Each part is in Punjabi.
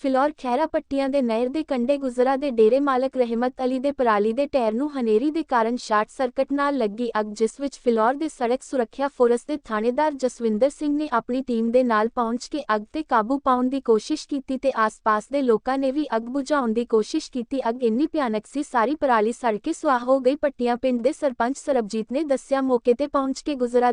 ਫਿਲੌਰ ਖਹਿਰਾ ਪੱਟੀਆਂ ਦੇ ਨਹਿਰ ਦੇ ਕੰਢੇ ਗੁਜਰਾ ਦੇ ਡੇਰੇ ਮਾਲਕ ਰਹਿਮਤ ਅਲੀ ਦੇ ਪਰਾਲੀ ਦੇ ਟਾਇਰ ਨੂੰ ਹਨੇਰੀ ਦੇ ਕਾਰਨ ਸ਼ਾਰਟ ਸਰਕਟ ਨਾਲ ਲੱਗੀ ਅੱਗ, ਜਿਸ ਵਿੱਚ ਫਿਲੌਰ ਦੇ ਸੜਕ ਸੁਰੱਖਿਆ ਫੋਰਸ ਦੇ ਥਾਣੇਦਾਰ ਜਸਵਿੰਦਰ ਸਿੰਘ ਨੇ ਆਪਣੀ ਟੀਮ ਦੇ ਨਾਲ ਪਹੁੰਚ ਕੇ ਅੱਗ ਤੇ ਕਾਬੂ ਪਾਉਣ ਦੀ ਕੋਸ਼ਿਸ਼ ਕੀਤੀ ਤੇ ਆਸ-ਪਾਸ ਦੇ ਲੋਕਾਂ ਨੇ ਵੀ ਅੱਗ ਬੁਝਾਉਣ ਦੀ ਕੋਸ਼ਿਸ਼ ਕੀਤੀ। ਅੱਗ ਇੰਨੀ ਭਿਆਨਕ ਸੀ, ਸਾਰੀ ਪਰਾਲੀ ਸੜ ਕੇ ਸੁਆਹ ਹੋ ਗਈ। ਪੱਟੀਆਂ ਪਿੰਡ ਦੇ ਸਰਪੰਚ ਸਰਬਜੀਤ ਨੇ ਦੱਸਿਆ, ਮੌਕੇ ਤੇ ਪਹੁੰਚ ਕੇ ਗੁਜਰਾ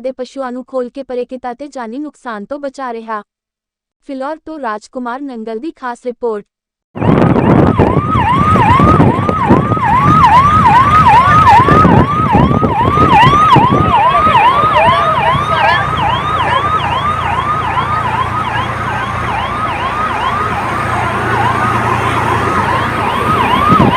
ਦੇ ਪਸ਼ੂਆਂ ਨੂੰ ਖੋਲ ਕੇ ਪਰੇ ਕੀਤਾ ਤੇ ਜਾਨੀ ਨੁਕਸਾਨ ਤੋਂ ਬਚਾ ਰਿਹਾ। ਫਿਲੌਰ ਤੋਂ ਰਾਜਕੁਮਾਰ ਨੰਗਲ ਦੀ ਖਾਸ ਰਿਪੋਰਟ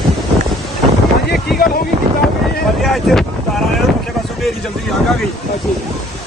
ਹਾਂਜੀ ਇਹ ਕੀ ਗੱਲ ਹੋ ਗਈ ਕਿੱਦਾਂ ਹੋ ਗਈ ਇਹ? ਵਧੀਆ ਇੱਥੇ ਤਾਰਾ ਆਇਆ ਪੱਕੇ ਪਾਸੋਂ ਢੇਰੀ ਜਲਦੀ ਆ ਗਾ ਗਈ।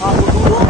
ਆਹ ਦੂਰ ਉਹ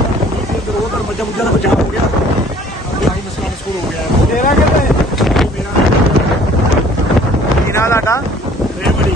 ਇਧਰ ਉਧਰ ਮੱਝਾਂ ਮੁੱਝਾਂ ਦਾ ਬਚਾਅ ਹੋ ਗਿਆ। ਆਹੀ ਮਸਲਾ ਮਸਕੂਲ ਹੋ ਗਿਆ। ਤੇਰਾ ਕਿੱਥੇ? ਮੇਰਾ ਕੀ ਨਾਂ ਤੁਹਾਡਾ? ਇਹ ਬੜੀ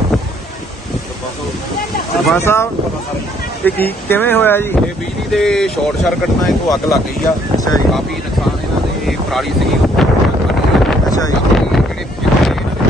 ਸਰਪੰਚ ਸਾਹਿਬ ਇਹ ਕੀ ਕਿਵੇਂ ਹੋਇਆ ਜੀ? ਇਹ ਬਿਜਲੀ ਦੇ ਸ਼ਾਰਟ ਸਰਕਟ ਨਾਲ ਇਹਨੂੰ ਅੱਗ ਲੱਗ ਗਈ ਆ। ਅੱਛਾ ਜੀ। ਕਾਫੀ ਨੁਕਸਾਨ ਇਹਨਾਂ ਦੇ ਪਰਾਲੀ ਸੀਗੀ ਉਹ ਬਣੀ ਅੱਛਾ ਜੀ ਆ ਜਿਹੜੇ ਜਿੱਥੇ ਇਹਨਾਂ ਦੇ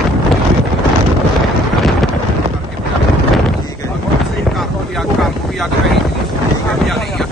ਠੀਕ ਹੈ ਜੀ ਘਰ ਨੂੰ ਵੀ ਅੱਗ ਘਰ ਨੂੰ ਵੀ ਅੱਗ ਪੈ ਗਈ ਸੀ ਠੀਕ ਹੈ ਨਹੀਂ ਆ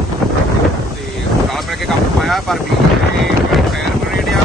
ਤੇ ਨਾਲ ਮਿਲ ਕੇ ਕੰਮ ਪਾਇਆ ਪਰ ਬਿਜਲੀ ਦੇ ਫਾਇਰ ਬ੍ਰਿਗੇਡ ਆ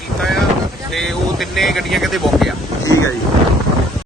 ਕੀਤਾ ਆ, ਤੇ ਉਹ ਤਿੰਨੇ ਗੱਡੀਆਂ ਕਿਤੇ ਬੁੱਕ ਆ। ਠੀਕ ਹੈ ਜੀ।